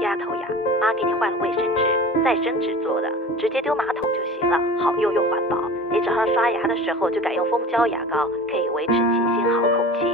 丫头呀，妈给你换了卫生纸，再生纸做的，直接丢马桶就行了，好用又环保。你早上刷牙的时候就改用蜂胶牙膏，可以维持清新好口气。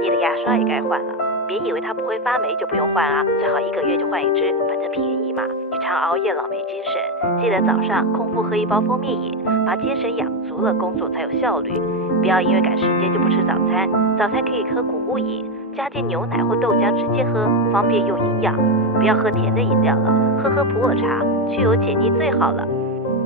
你的牙刷也该换了，别以为它不会发霉就不用换啊，最好一个月就换一支，反正便宜你常熬夜老没精神，记得早上空腹喝一包蜂蜜饮，把精神养足了，工作才有效率。不要因为赶时间就不吃早餐，早餐可以喝谷物饮。加进牛奶或豆浆直接喝，方便又营养。不要喝甜的饮料了，喝喝普洱茶，去油解腻最好了。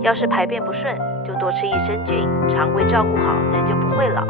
要是排便不顺，就多吃益生菌，肠胃照顾好，人就不会老。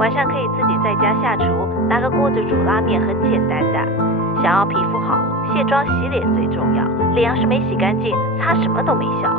晚上可以自己在家下厨，拿个锅子煮拉面，很简单的。想要皮肤好，卸妆洗脸最重要。脸要是没洗干净，擦什么都没效。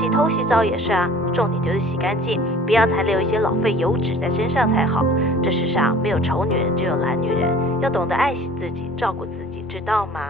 洗头洗澡也是啊，重点就是洗干净，不要残留一些老废油脂在身上才好。这世上没有丑女人，只有懒女人。要懂得爱惜自己，照顾自己，知道吗？